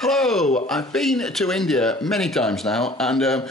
Hello, I've been to India many times now, and um,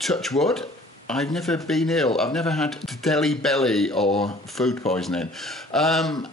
touch wood, I've never been ill. I've never had Delhi belly or food poisoning. Um,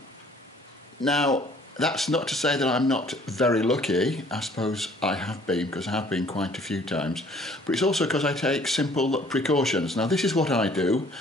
now, that's not to say that I'm not very lucky. I suppose I have been because I have been quite a few times. But it's also because I take simple precautions. Now, this is what I do.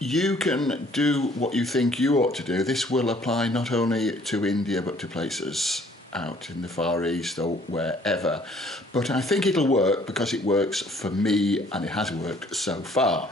You can do what you think you ought to do. This will apply not only to India but to places out in the Far East or wherever. But I think it'll work because it works for me and it has worked so far.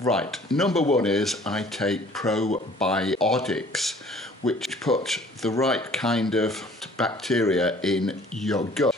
Right, number one is I take probiotics, which put the right kind of bacteria in your gut.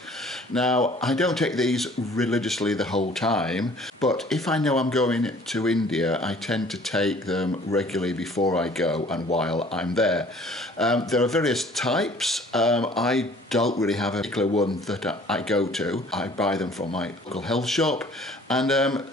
Now, I don't take these religiously the whole time, but if I know I'm going to India, I tend to take them regularly before I go and while I'm there. Um, there are various types. Um, I don't really have a particular one that I go to. I buy them from my local health shop, and um,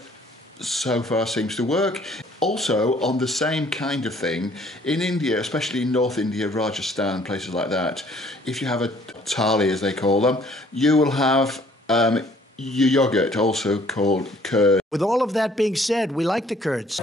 so far seems to work. Also, on the same kind of thing, in India, especially in North India, Rajasthan, places like that, if you have a thali, as they call them, you will have um, yogurt, also called curd. With all of that being said, we like the curds.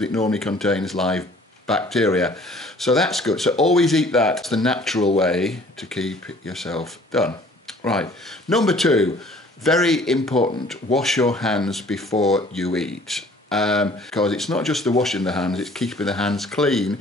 It normally contains live bacteria. So that's good. So always eat that. It's the natural way to keep yourself done. Right. Number two, very important, wash your hands before you eat. Um, because it's not just the washing the hands, it's keeping the hands clean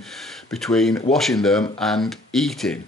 between washing them and eating.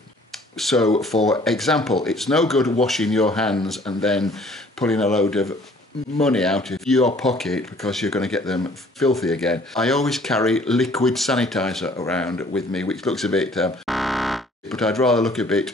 So, for example, it's no good washing your hands and then pulling a load of money out of your pocket because you're going to get them filthy again. I always carry liquid sanitizer around with me, which looks a bit, um, but I'd rather look a bit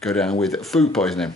go down with food poisoning.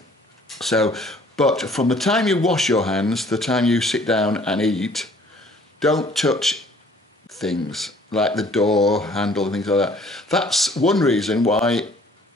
So, but from the time you wash your hands, the time you sit down and eat, don't touch things like the door handle and things like that. That's one reason why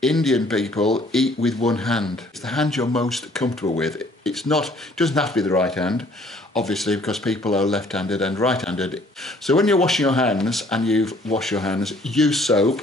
Indian people eat with one hand. It's the hand you're most comfortable with. It's not, it doesn't have to be the right hand, obviously, because people are left handed and right handed. So when you're washing your hands and you've washed your hands, use soap,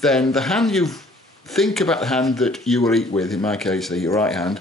then the hand you think about the hand that you will eat with, in my case, the right hand,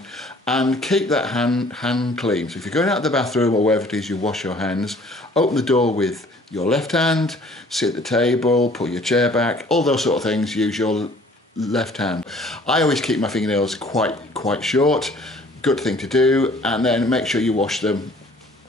and keep that hand hand clean. So if you're going out the bathroom or wherever it is you wash your hands, open the door with your left hand, sit at the table, pull your chair back, all those sort of things, use your left hand. I always keep my fingernails quite quite short. Good thing to do, and then make sure you wash them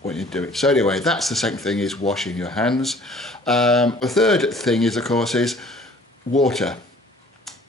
when you do it. So anyway, that's the second thing is washing your hands. Um, the third thing is, of course, is water.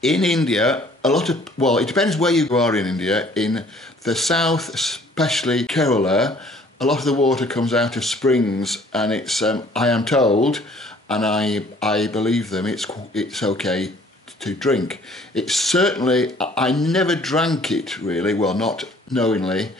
In India, a lot of well, it depends where you are in India. In the south, especially Kerala, a lot of the water comes out of springs, and it's um, I am told, and I I believe them. It's it's okay to drink. It's certainly, I never drank it really, well, not knowingly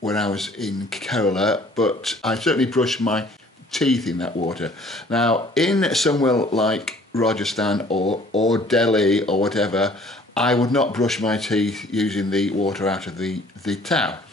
when I was in Kerala, but I certainly brushed my teeth in that water. Now, in somewhere like Rajasthan or, or Delhi or whatever, I would not brush my teeth using the water out of the, the tap.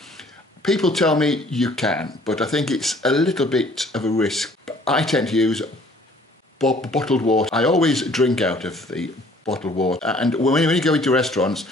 People tell me you can, but I think it's a little bit of a risk. I tend to use bottled water. I always drink out of the bottled water. And when, you go into restaurants,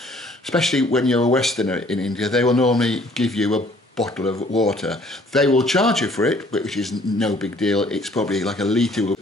especially when you're a Westerner in India, they will normally give you a bottle of water. They will charge you for it, which is no big deal. It's probably like a litre of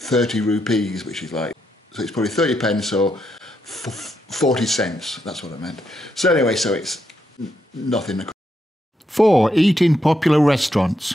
30 rupees, which is like, so it's probably 30 pence or 40 cents. That's what I meant. So anyway, so it's nothing. Four, eat in popular restaurants.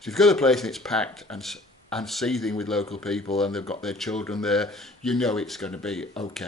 So if you go to a place and it's packed and and seething with local people and they've got their children there, you know it's going to be okay.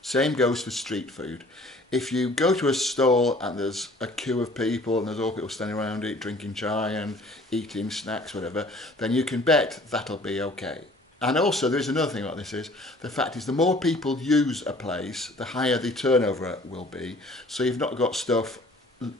Same goes for street food. If you go to a stall and there's a queue of people and there's all people standing around it, drinking chai and eating snacks, whatever, then you can bet that'll be okay. And also, there's another thing about this is the fact is the more people use a place, the higher the turnover will be. So you've not got stuff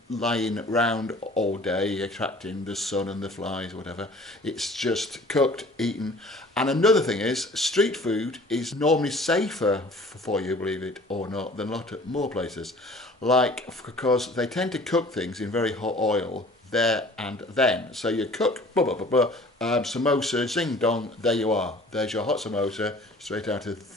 lying round all day attracting the sun and the flies whatever. It's just cooked eaten. And another thing is street food is normally safer for you believe it or not than a lot of more places. Like because they tend to cook things in very hot oil there and then. So you cook blah blah blah blah um, samosa zing dong there you are. There's your hot samosa straight out of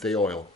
the oil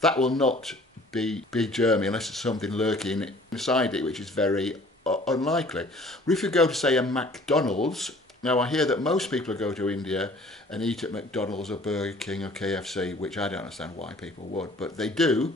that will not be be germy unless there's something lurking inside it, which is very uh, unlikely. But if you go to say a McDonald's, now I hear that most people go to India and eat at McDonald's or Burger King or KFC, which I don't understand why people would, but they do.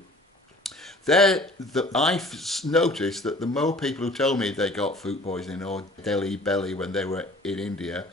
There, the, I've noticed that the more people who tell me they got food poisoning or Delhi belly when they were in India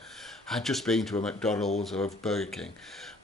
had just been to a McDonald's or a Burger King.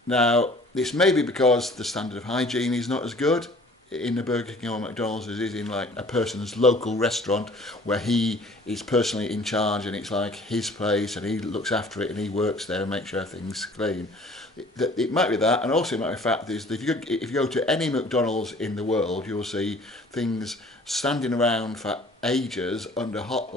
Now, this may be because the standard of hygiene is not as good in the Burger King or McDonald's as it is in like a person's local restaurant where he is personally in charge and it's like his place and he looks after it and he works there and makes sure everything's clean. It, it might be that, and also it might be the fact is that if you, if you go to any McDonald's in the world, you'll see things standing around for ages under hot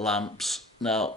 lamps. Now,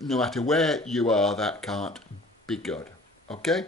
no matter where you are, that can't be good. Okay?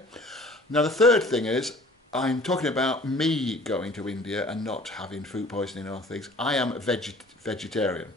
Now, the third thing is, I'm talking about me going to India and not having food poisoning or things. I am a veget- vegetarian.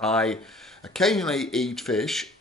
I occasionally eat fish,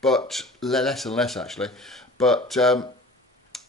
but less and less actually. But um,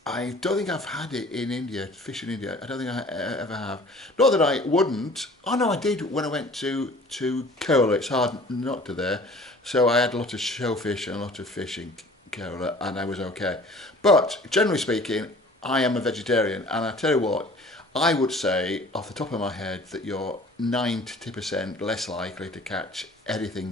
I don't think I've had it in India, fish in India. I don't think I ever have. Not that I wouldn't. Oh no, I did when I went to to Kerala. It's hard not to there. So I had a lot of shellfish and a lot of fish in And I was okay. But generally speaking, I am a vegetarian, and I tell you what, I would say off the top of my head that you're 90% less likely to catch anything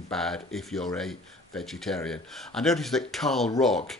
bad if you're a vegetarian. I noticed that Karl Rock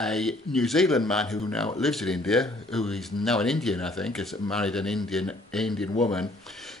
a New Zealand man who now lives in India, who is now an Indian, I think, has married an Indian Indian woman.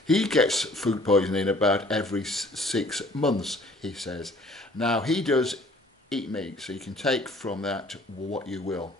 He gets food poisoning about every six months, he says. Now he does eat meat, so you can take from that what you will.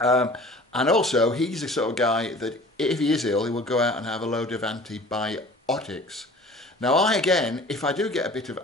Um, and also, he's the sort of guy that if he is ill, he will go out and have a load of antibiotics. Now, I again, if I do get a bit of,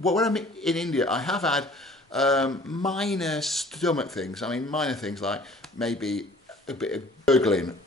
well, when I'm in India, I have had um, minor stomach things, I mean, minor things like maybe a bit of gurgling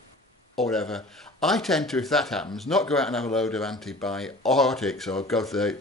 or whatever. I tend to, if that happens, not go out and have a load of antibiotics or go to the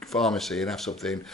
pharmacy and have something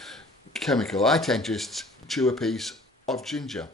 chemical. I tend just chew a piece of ginger.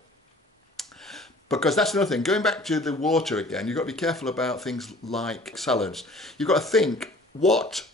Because that's another thing. Going back to the water again, you've got to be careful about things like salads. You've got to think what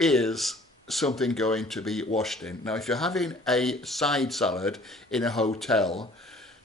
is something going to be washed in. Now, if you're having a side salad in a hotel,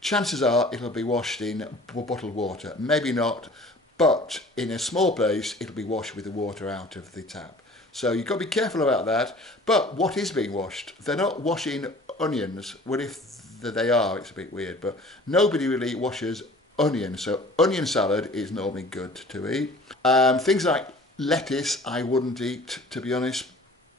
chances are it'll be washed in bottled water. Maybe not, but in a small place, it'll be washed with the water out of the tap. So you've got to be careful about that. But what is being washed? They're not washing onions. Well, if they are, it's a bit weird, but nobody really washes onions. So onion salad is normally good to eat. Um, things like lettuce, I wouldn't eat, to be honest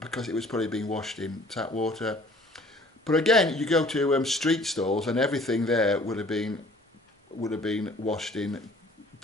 because it was probably being washed in tap water. But again, you go to um, street stalls and everything there would have been would have been washed in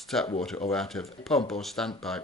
tap water or out of pump or standpipe.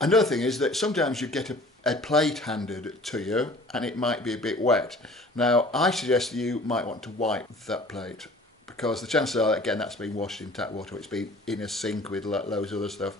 Another thing is that sometimes you get a, a plate handed to you and it might be a bit wet. Now, I suggest you might want to wipe that plate because the chances are, again, that's been washed in tap water. It's been in a sink with loads of other stuff.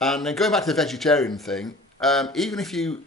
And then going back to the vegetarian thing, um, even if you,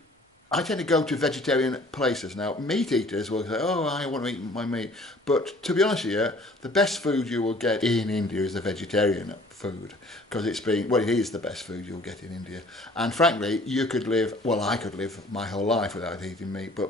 I tend to go to vegetarian places. Now, meat eaters will say, oh, I want to eat my meat. But to be honest with you, the best food you will get in India is the vegetarian food because it's been, well, it is the best food you'll get in India. And frankly, you could live, well, I could live my whole life without eating meat, but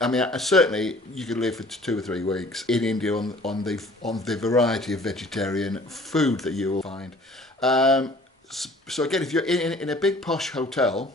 I mean, certainly you could live for two or three weeks in India on, on the on the variety of vegetarian food that you will find. Um, so again, if you're in, in a big posh hotel,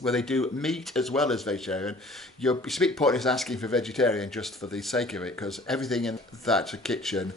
where they do meat as well as vegetarian. You're, it's a bit asking for vegetarian just for the sake of it, because everything in that kitchen,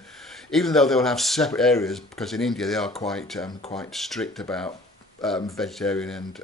even though they will have separate areas, because in India they are quite um, quite strict about um, vegetarian and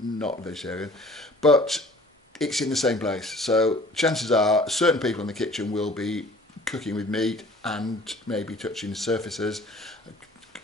not vegetarian, but it's in the same place. So chances are certain people in the kitchen will be cooking with meat and maybe touching surfaces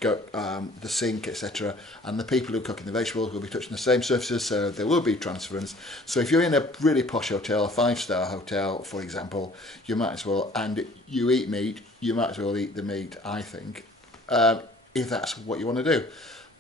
go, um, the sink, etc. And the people who are cooking the vegetables will be touching the same surfaces, so there will be transference. So if you're in a really posh hotel, a five-star hotel, for example, you might as well, and you eat meat, you might as well eat the meat, I think, um, if that's what you want to do.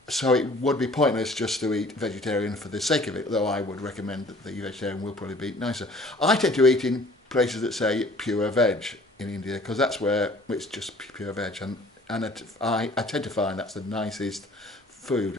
So it would be pointless just to eat vegetarian for the sake of it, though I would recommend that the vegetarian will probably be nicer. I tend to eat in places that say pure veg in India because that's where it's just pure veg and and I, I tend to find that's the nicest food.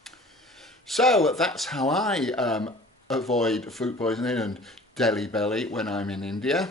So that's how I um, avoid food poisoning and Delhi belly when I'm in India.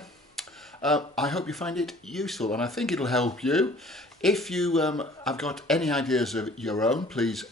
Uh, I hope you find it useful and I think it'll help you. If you um, have got any ideas of your own, please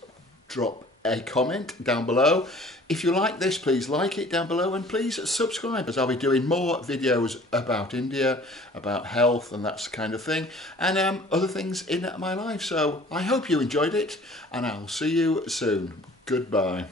drop a comment down below. If you like this, please like it down below and please subscribe as I'll be doing more videos about India, about health and that kind of thing, and um, other things in my life. So I hope you enjoyed it and I'll see you soon. Goodbye.